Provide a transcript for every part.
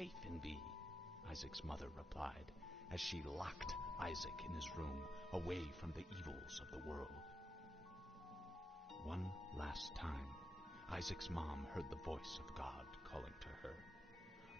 faith in thee, Isaac's mother replied, as she locked Isaac in his room away from the evils of the world. One last time, Isaac's mom heard the voice of God calling to her.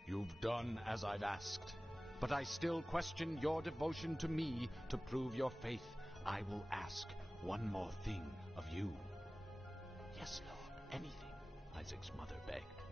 You've done as I've asked, but I still question your devotion to me. To prove your faith, I will ask one more thing of you. Yes, Lord, anything, Isaac's mother begged.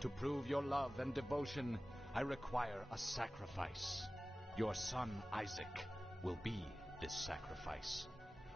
To prove your love and devotion, I require a sacrifice. Your son Isaac will be this sacrifice.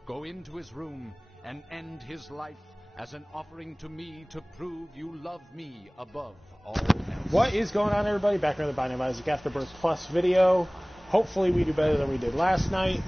Go into his room and end his life as an offering to me to prove you love me above all else. What is going on, everybody? Back in the Binding of Isaac Afterbirth Plus video. Hopefully, we do better than we did last night.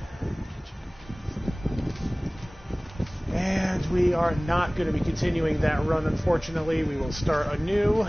And we are not going to be continuing that run, unfortunately. We will start anew.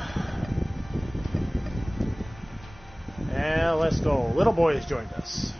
And let's go. Little boy has joined us.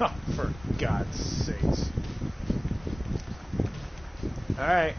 Oh, for God's sakes. Alright.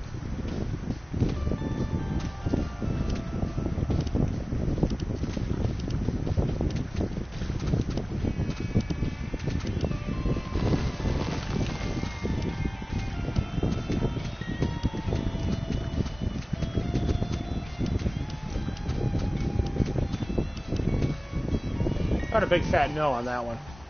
A big fat no on that one.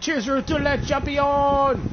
Cheers, to la champion!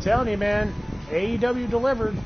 telling you, man, AEW delivered.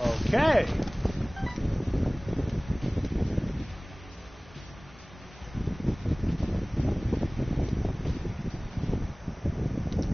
Okay.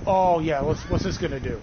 Oh yeah, what's what's this gonna do?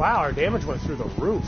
Wow, our damage went through the roof.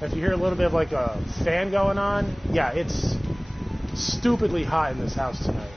If you hear a little bit of like a fan going on, yeah, it's stupidly hot in this house tonight.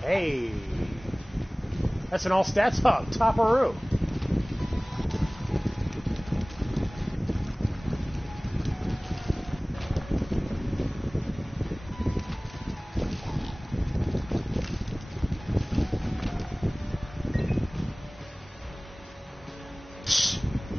Hey, that's an all stats hub, top of room.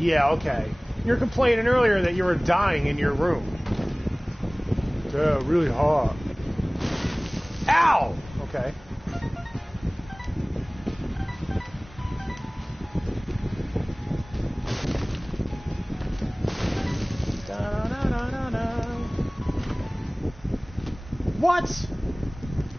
Yeah, okay. You're complaining earlier that you were dying in your room. Yeah, really hot. Ow! Okay. What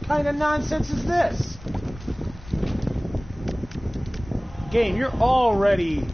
kind of nonsense is this? Game, you're already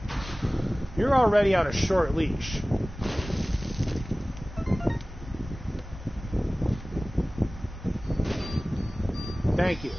you're already on a short leash. Thank you.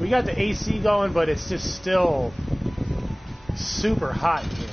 We got the AC going, but it's just still super hot here.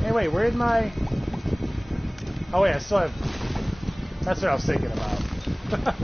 Hey, wait, where did my... Oh, wait, I still have... That's what I was thinking about.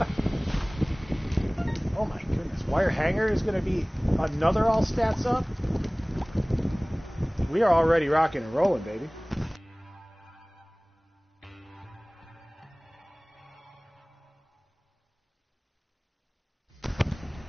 Wire hanger is going to be another all stats up. We are already rocking and rolling, baby.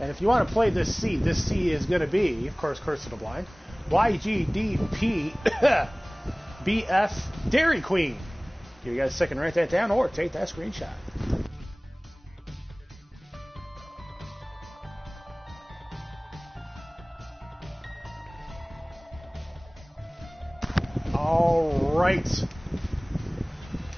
And if you want to play this C, this C is going to be, of course, Curse of the Blind, YGDP BF Dairy Queen. Give you guys a second to write that down or take that screenshot.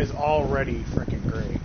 Is already freaking great.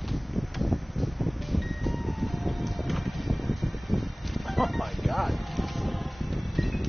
Oh my god.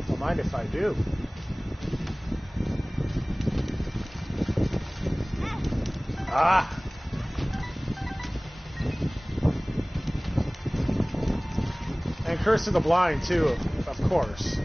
Don't mind if I do. Ah! And Curse of the Blind, too, of course.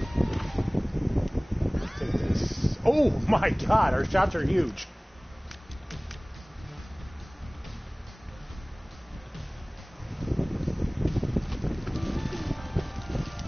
Oh my god, our shots are huge.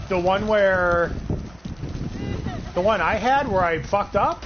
The one where... The one I had where I fucked up?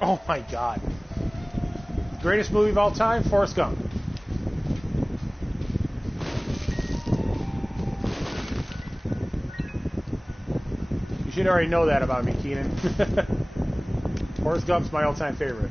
Oh my god. Greatest movie of all time, Forrest Gump. You should already know that about me, Keenan. Forrest Gump's my all-time favorite.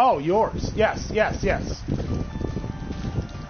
Oh, yours. Yes, yes, yes.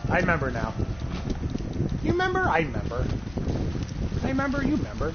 I remember now. You remember? I remember. I remember, you remember.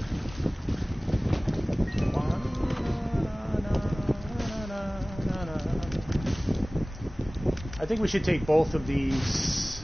I think we should take both of these.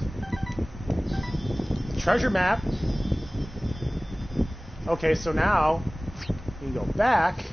Treasure map. Okay, so now we can go back.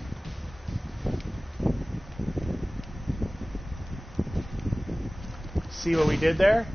See what we did there?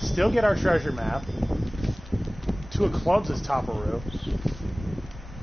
Still get our treasure map. Two of clubs is Taparu.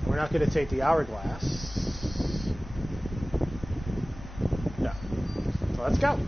We're not going to take the hourglass. No. So let's go.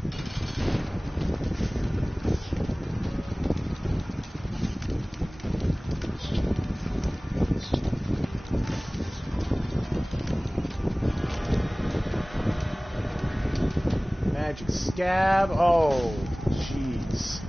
Scab. Oh, jeez.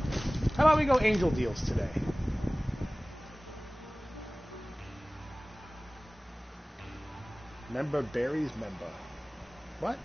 How about we go angel deals today? Member Berries member. What?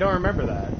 don't remember that.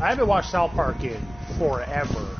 I haven't watched South Park in forever.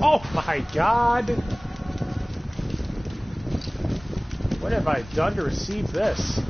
Oh my god! What have I done to receive this?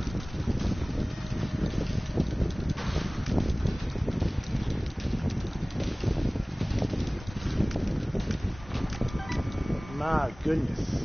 My goodness.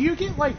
Do you get like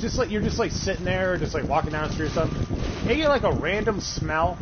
just like you're just like sitting there just like walking down the street or something and you get like a random smell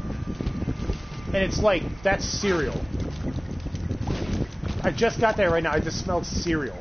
and it's like that's cereal. I just got that right now. I just smelled cereal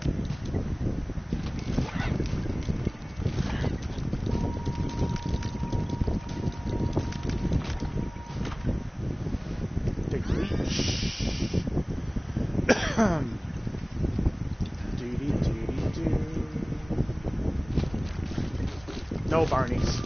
Barneys.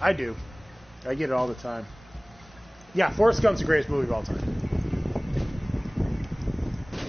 I do. I get it all the time. Yeah, Forrest Gump's the greatest movie of all time.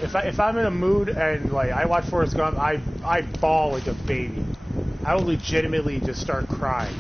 If I if I'm in a mood and like I watch Forrest Gump, I I bawl like a baby. I will legitimately just start crying.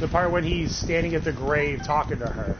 The part when he's standing at the grave talking to her.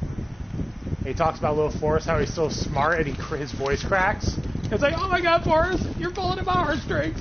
He talks about little Forrest, how he's so smart, and he his voice cracks. It's like, oh my god, Forrest, you're pulling at my heartstrings.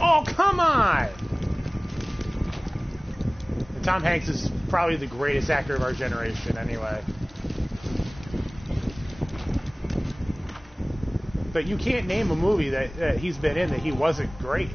Oh, come on! And Tom Hanks is probably the greatest actor of our generation, anyway. But you can't name a movie that, that he's been in that he wasn't great.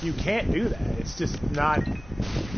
You can't do that. It's just not.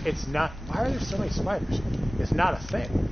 It's not. Why are there so many spiders? It's not a thing.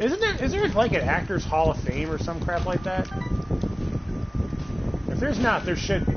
Isn't there? Is there like an Actors Hall of Fame or some crap like that? If there's not, there should be.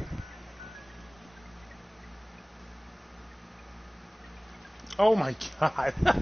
Oh my god.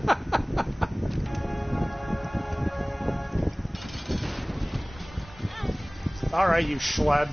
Alright, you schleb.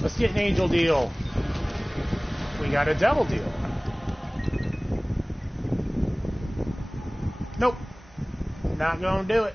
Let's get an angel deal. We got a devil deal. Nope. Not gonna do it.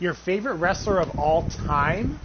Your favorite wrestler of all time?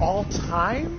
All time?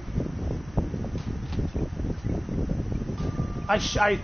I, sh- I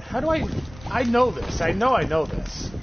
How do I I know this. I know I know this.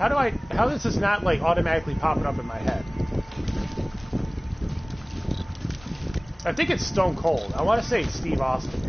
How do I how this is not like automatically popping up in my head? I think it's Stone Cold. I want to say Steve Austin.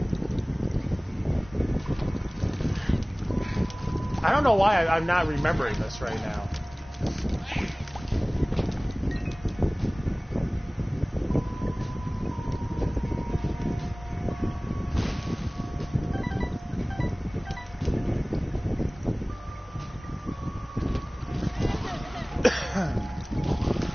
I don't know why I, I'm not remembering this right now.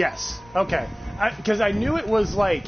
Yes. Okay. Because I, I, knew it was like.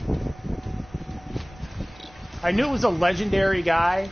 I knew it was a legendary guy.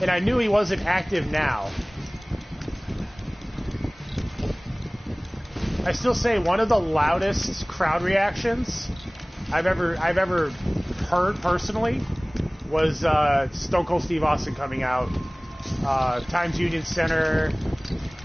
And I knew he wasn't active now. I still say one of the loudest crowd reactions I've ever I've ever heard personally was uh, Stone Cold Steve Austin coming out. Uh, Times Union Center.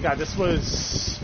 God, this was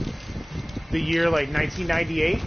the year like 1998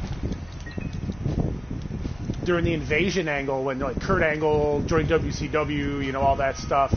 during the invasion angle when like Kurt Angle joined WCW, you know all that stuff.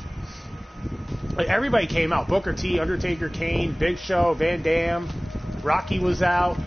Like everybody came out: Booker T, Undertaker, Kane, Big Show, Van Dam, Rocky was out,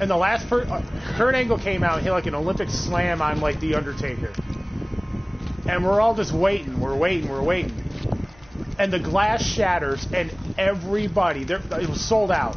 and the last per- uh, Kurt Angle came out and hit like an Olympic slam on like the Undertaker, and we're all just waiting, we're waiting, we're waiting, and the glass shatters and everybody, it was sold out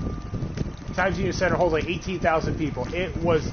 Times Union Center holds like 18,000 people. It was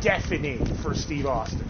deafening for Steve Austin.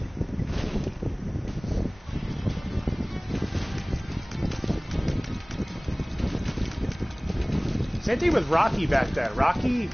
Same thing with Rocky back then. Rocky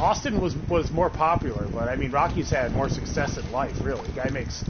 Austin was was more popular, but I mean Rocky's had more success in life, really. The guy makes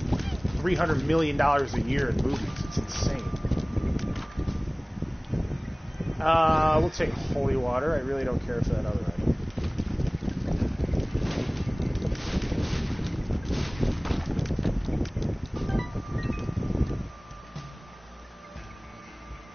three hundred million dollars a year in movies. It's insane. Uh, we'll take holy water. I really don't care for that other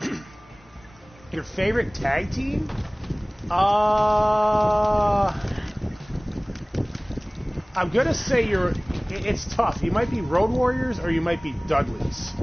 item. Your favorite tag team? Uh, I'm gonna say you're. It's tough. You might be Road Warriors or you might be Dudleys.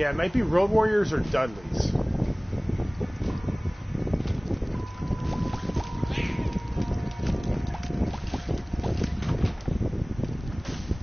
Yeah, it might be Road Warriors or Dudleys.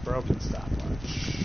Broken stopwatch.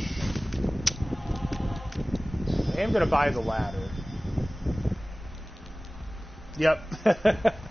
I am going to buy the ladder. Yep.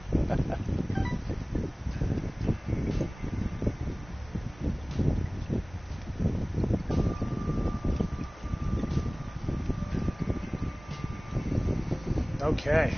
Okay.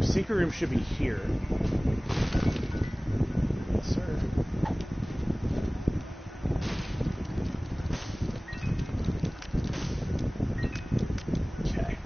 Secret room should be here. Yes, sir. Okay.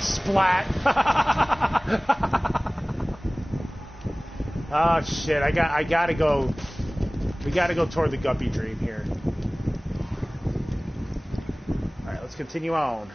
Splat. Oh shit! I got I gotta go. We gotta go toward the Guppy Dream here. All right, let's continue on.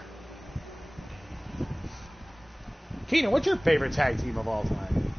Keenan, what's your favorite tag team of all time?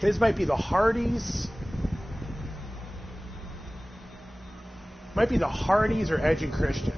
His might be the Hardys. Might be the Hardys or Edge and Christian.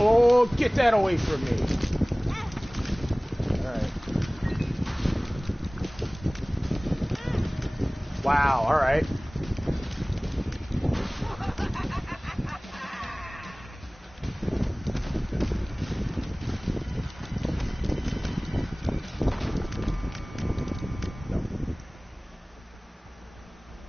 oh, get that away from me. Alright. Wow, alright.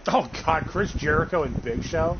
Oh god, Chris Jericho and Big Show?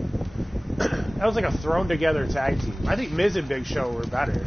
That was like a thrown together tag team. I think Miz and Big Show were better.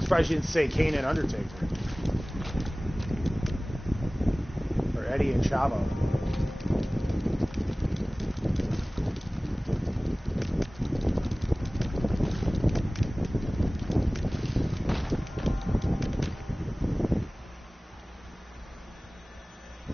Surprised you didn't say Kane and Undertaker. Or Eddie and Chavo.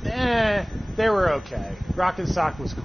Eh, they were okay. Rock and Sock was cool.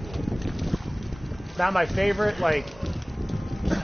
Not my favorite, like,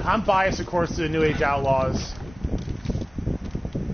I'm biased, of course, to the New Age Outlaws.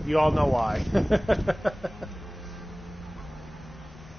You all know why.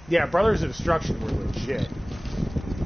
yeah, Brothers of Destruction were legit.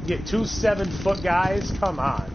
You get two seven foot guys? Come on.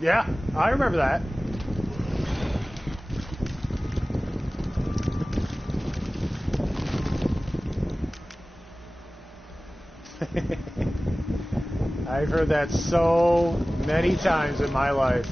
Yeah, I remember that. I've heard that so many times in my life.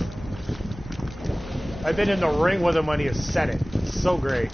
I've been in the ring with him when he has said it. It's so great.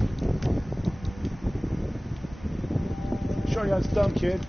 Show you it's done, kid.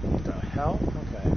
What the hell? Okay.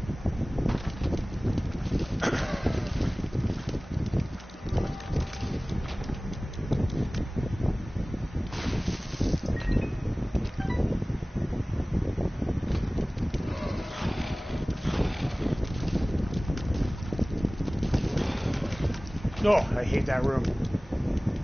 Oh, I hate that room.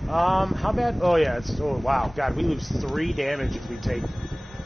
Um, how bad? Oh yeah, it's oh wow, God, we lose three damage if we take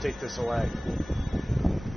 take this away.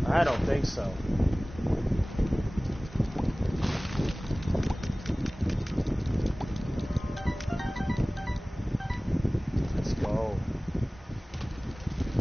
I don't think so. Let's go.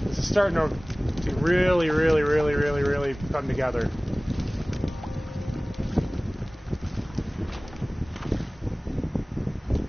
This is starting to really, really, really, really, really come together.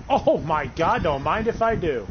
Oh my god, don't mind if I do.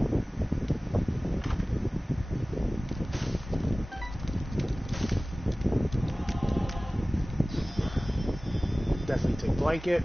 Definitely take blanket.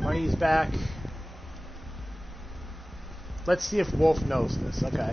Money's back. Let's see if Wolf knows this. Okay.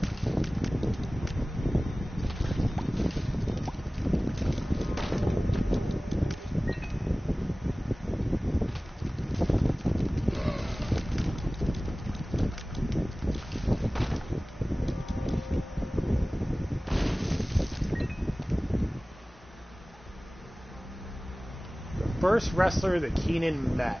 First wrestler that Keenan met.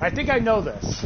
I think I know this.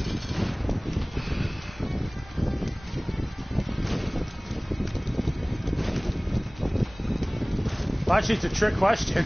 Well, actually, it's a trick question.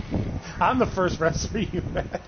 I'm the first wrestler you met.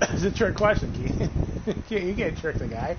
it's a trick question, Keenan. you can't trick the guy.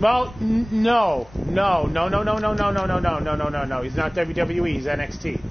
Well, no, no, no, no, no, no, no, no, no, no, no, no, no, no. He's not WWE. He's NXT.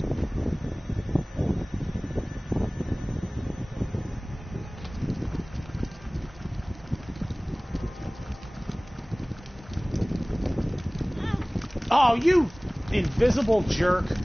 Oh, you invisible jerk.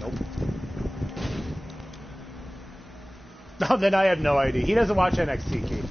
Nope. No, then I have no idea. He doesn't watch NXT, Keith.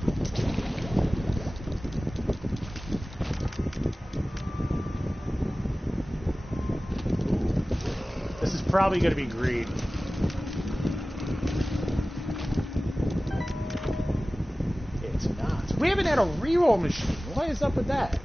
This is probably going to be greed. It's not. We haven't had a reroll machine. What is up with that?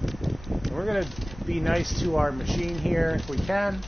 We're going to be nice to our machine here if we can.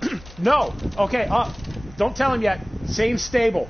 no! Okay, uh, don't tell him yet. Same stable.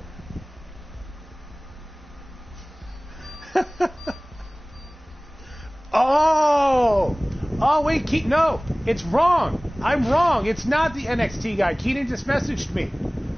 oh! Oh, wait, Ke- no! It's wrong! I'm wrong! It's not the NXT guy. Keenan just messaged me.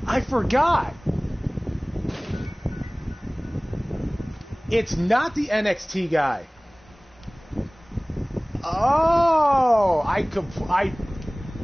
I forgot. It's not the NXT guy. Oh, I com- I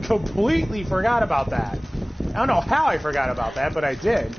completely forgot about that. I don't know how I forgot about that, but I did.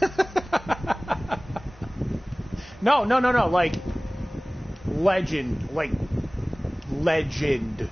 no, no, no, no. Like legend, like legend.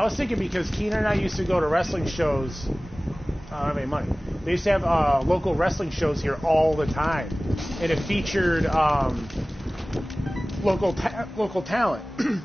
I was thinking because Keenan and I used to go to wrestling shows. I don't have any money. They used to have uh, local wrestling shows here all the time, and it featured um, local ta- local talent.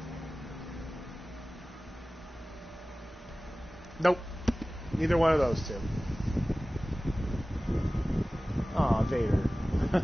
nope, neither one of those two. Aw, Vader.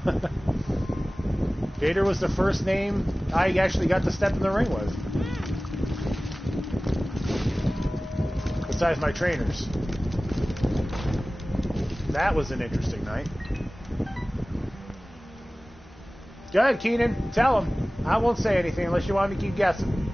Vader was the first name I actually got to step in the ring with. Besides my trainers. That was an interesting night. Go ahead, Keenan. Tell him. I won't say anything unless you want me to keep guessing.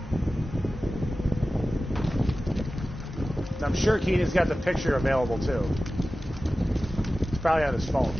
I'm sure Keenan's got the picture available too. It's probably on his phone.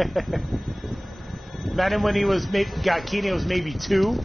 Imagine when he was ma- got Keenan was maybe two.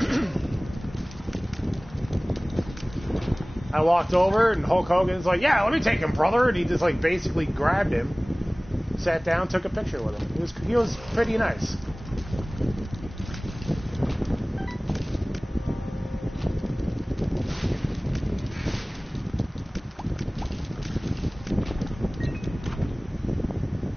I walked over and Hulk Hogan's like, "Yeah, let me take him, brother," and he just like basically grabbed him, sat down, took a picture with him. He was he was pretty nice.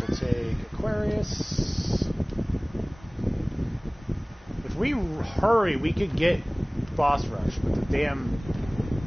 We'll take Aquarius. If we hurry, we could get boss rush, but the damn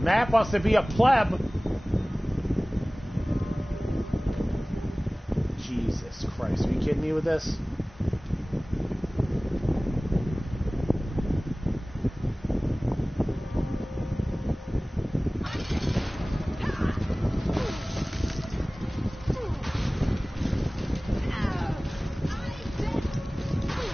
map wants to be a pleb. Jesus Christ, are you kidding me with this?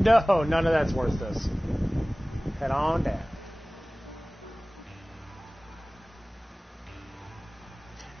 No, no, none of that's worth this. Head on down.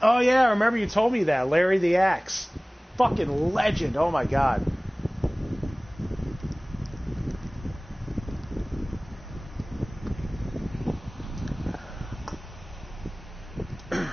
Oh yeah, I remember you told me that. Larry the Axe. Fucking legend. Oh my god.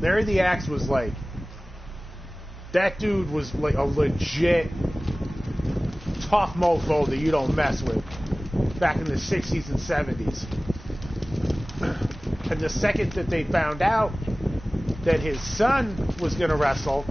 Larry the Axe was like that dude was like a legit tough mofo that you don't mess with back in the 60s and 70s. And the second that they found out that his son was going to wrestle,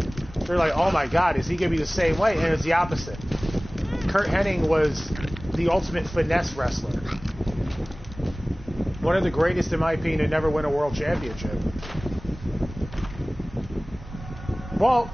they're like, oh my god, is he going to be the same way? And it's the opposite. Curt Hennig was the ultimate finesse wrestler. One of the greatest, in my opinion, to never win a world championship. Well,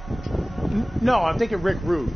no, I'm thinking Rick Rude.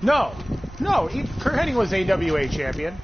No, no, he, Curt Hennig was AWA champion.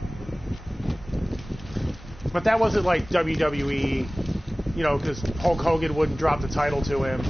But that wasn't like WWE, you know, because Hulk Hogan wouldn't drop the title to him.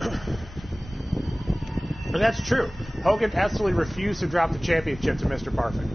and that's true. Hogan absolutely refused to drop the championship to Mr. Perfect.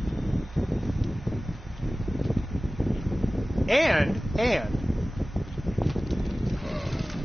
And, and,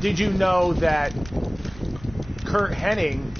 did you know that Curt Hennig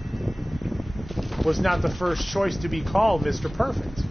was not the first choice to be called Mr. Perfect?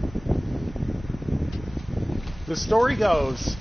The story goes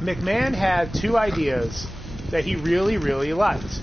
McMahon had two ideas that he really, really liked.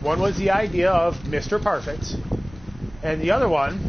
One was the idea of Mr. Perfect, and the other one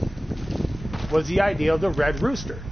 was the idea of the Red Rooster.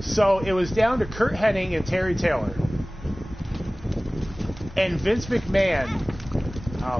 So it was down to Curt Hennig and Terry Taylor. And Vince McMahon,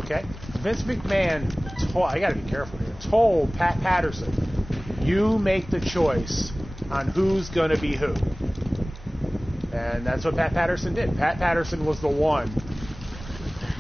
okay, Vince McMahon, told, I gotta be careful here, told Pat Patterson, you make the choice on who's gonna be who. And that's what Pat Patterson did. Pat Patterson was the one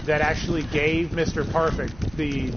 that actually gave Mr. Perfect the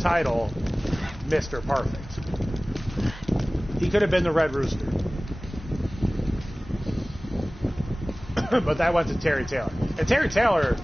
title Mr. Perfect. He could have been the Red Rooster. but that went to Terry Taylor. And Terry Taylor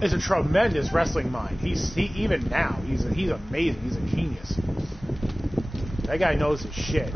is a tremendous wrestling mind. He's he even now he's a, he's amazing. He's a genius. That guy knows his shit.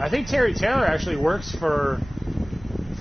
I think Terry Taylor actually works for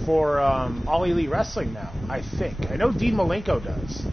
for um, All Elite Wrestling now. I think. I know Dean Malenko does.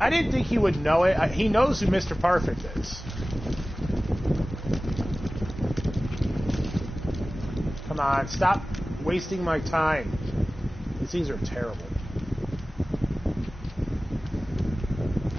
I didn't think he would know it. I, he knows who Mr. Perfect is. Come on, stop wasting my time. These things are terrible.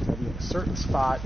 Gotta be in a certain spot.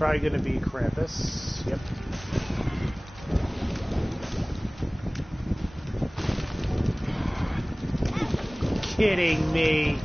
Probably going to be Krampus. Yep. Kidding me.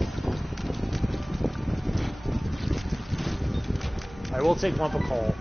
I will take lump of coal.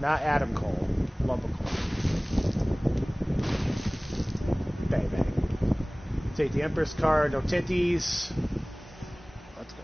Not Adam Cole. Lump of coal. Bang bang. Take the Empress card. No titties. Let's go.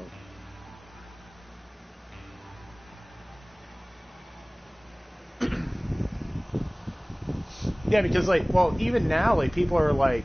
Yeah, because like, well, even now, like people are like,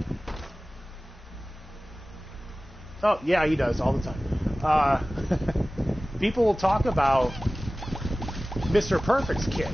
oh yeah, he does all the time. Uh, people will talk about Mr. Perfect's kid,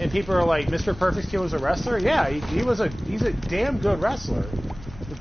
and people are like, Mr. Perfect's kid was a wrestler. Yeah, he, he was a he's a damn good wrestler.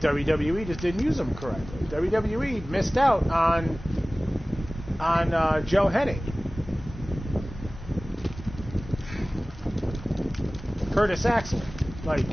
WWE just didn't use him correctly. WWE missed out on on uh, Joe Hennig. Curtis Axel. Like,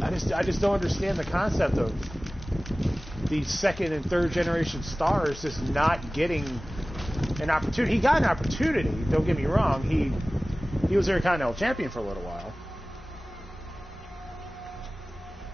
I just, I just don't understand the concept of these second and third generation stars just not getting an opportunity. He got an opportunity. Don't get me wrong. He, he was their Continental champion for a little while.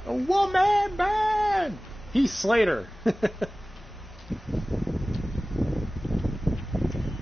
A woman man. Heath Slater.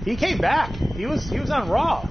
he came back. He was, he was on Raw.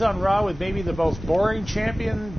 On Raw with maybe the most boring champion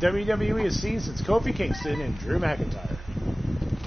WWE has seen since Kofi Kingston and Drew McIntyre.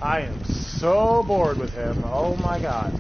I am so bored with him. Oh my god.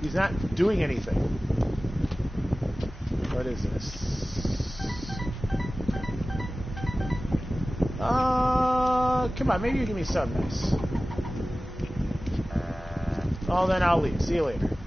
He's not doing anything. What is this? Uh, come on, maybe you give me something nice. Oh, then I'll leave. See you later.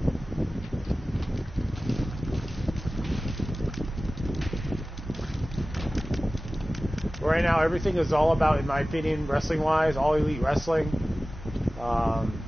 Right now everything is all about, in my opinion, wrestling wise, all elite wrestling. Um,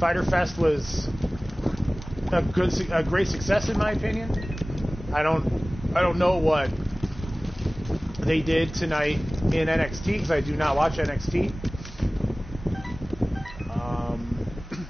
Fyter Fest was a good, a great success in my opinion. I don't, I don't know what they did tonight in NXT because I do not watch NXT. Um,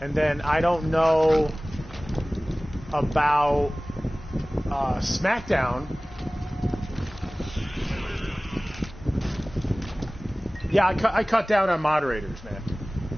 and then I don't know about uh, SmackDown. Yeah, I cut, I cut down on moderators, man.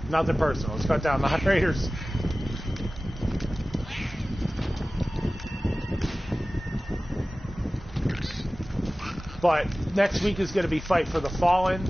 Nothing personal. Let's cut down moderators. But next week is going to be Fight for the Fallen.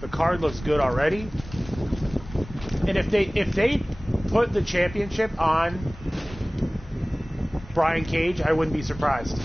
The card looks good already. And if they if they put the championship on Brian Cage, I wouldn't be surprised.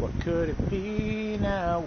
What could it be now?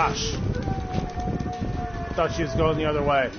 Gosh. Thought she was going the other way.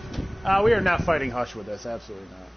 Uh, we are not fighting Hush with this. Absolutely not.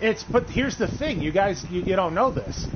It's but here's the thing, you guys, you, you don't know this.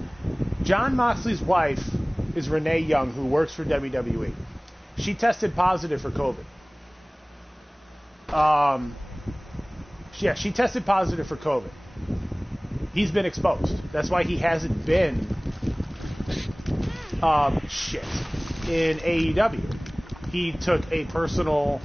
Jon Moxley's wife is Renee Young, who works for WWE. She tested positive for COVID. Um, yeah, she tested positive for COVID. He's been exposed. That's why he hasn't been um, shit in AEW. He took a personal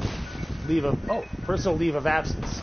leave of oh personal leave of absence.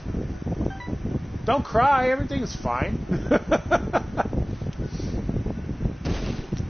Don't cry, everything is fine.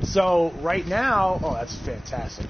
so right now, oh that's fantastic.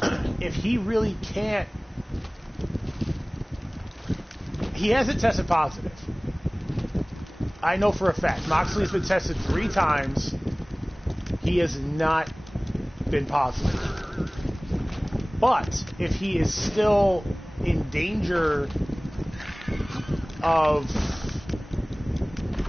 if he really can't, he hasn't tested positive. I know for a fact. Moxley's been tested three times. He has not been positive. But if he is still in danger of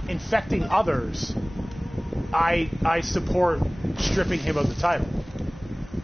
infecting others, I I support stripping him of the title.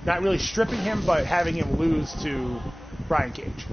Not really stripping him, but having him lose to Brian Cage.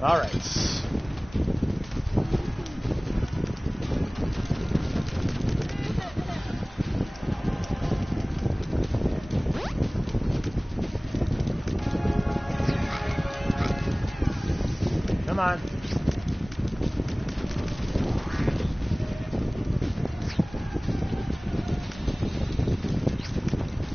All right.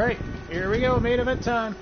Right, here we go, main event time.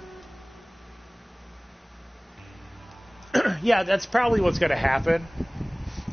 yeah, that's probably what's going to happen.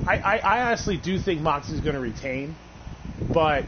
I, I, I honestly do think Moxley's going to retain, but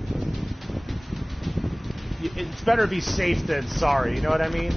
it's better be safe than sorry. You know what I mean?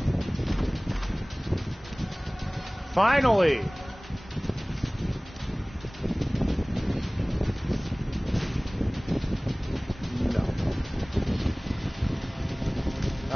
Finally.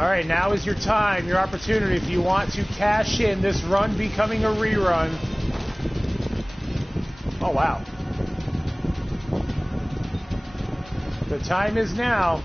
All right, now is your time, your opportunity. If you want to cash in this run becoming a rerun. Oh, wow. The time is now.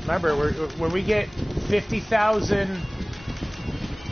Remember, when we get 50,000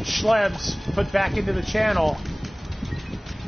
schlebs put back into the channel,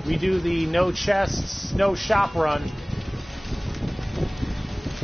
we do the no chests, no shop run,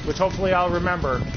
which hopefully I'll remember.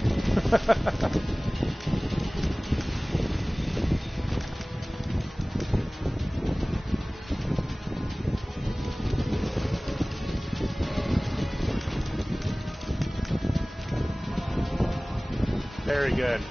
Very good.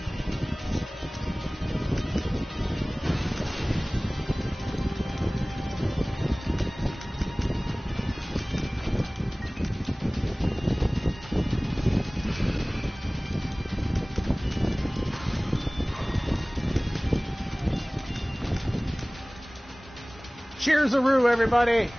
Cheers, Aru, everybody.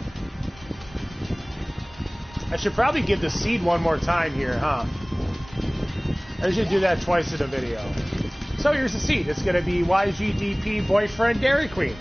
I should probably give the seed one more time here, huh? I should do that twice in a video. So here's the seed. It's going to be YGDP boyfriend Dairy Queen.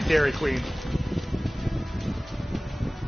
Had Dairy Queen.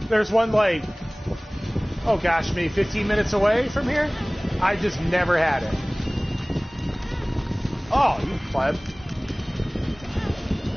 There's one like, oh gosh, maybe 15 minutes away from here. I just never had it. Oh, you pleb.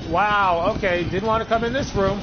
Wow, okay, didn't want to come in this room.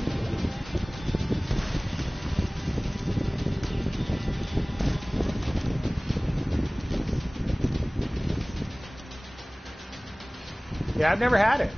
Yeah, I've never had it.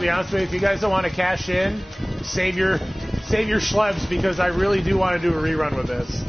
I'll be honest with you, if you guys don't want to cash in, save your save your schlebs because I really do want to do a rerun with this.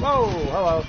Whoa, hello.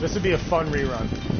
This would be a fun rerun.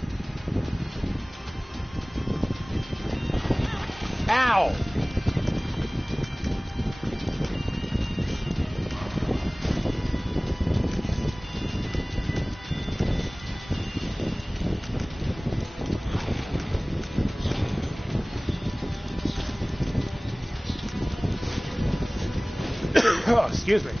Excuse me.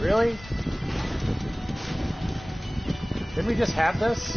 Really? Didn't we just have this?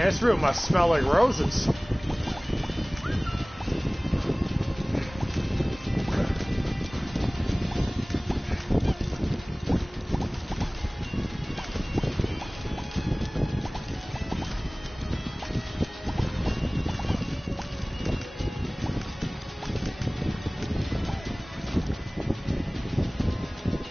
Man, this room must smell like roses.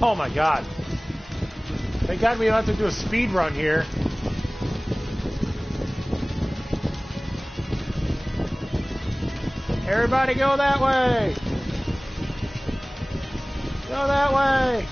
Oh my god. Thank god we don't have to do a speed run here. Everybody go that way! Go that way!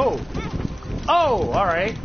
Oh! Oh, alright.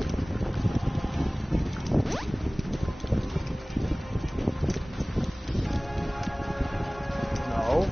No.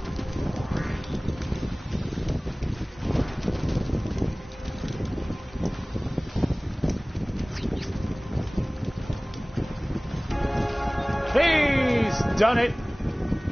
He's done it.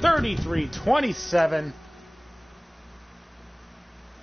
3327.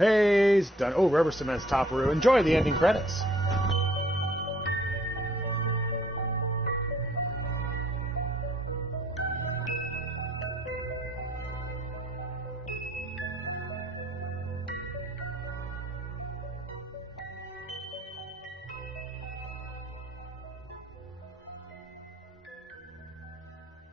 Hayes done. Oh, Rubber Cement's Taparu. Enjoy the ending credits.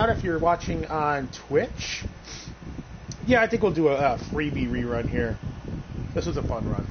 Out if you're watching on Twitch. Yeah, I think we'll do a, a freebie rerun here. This was a fun run.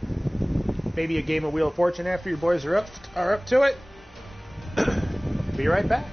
Maybe a game of Wheel of Fortune after your boys are up are up to it. Be right back.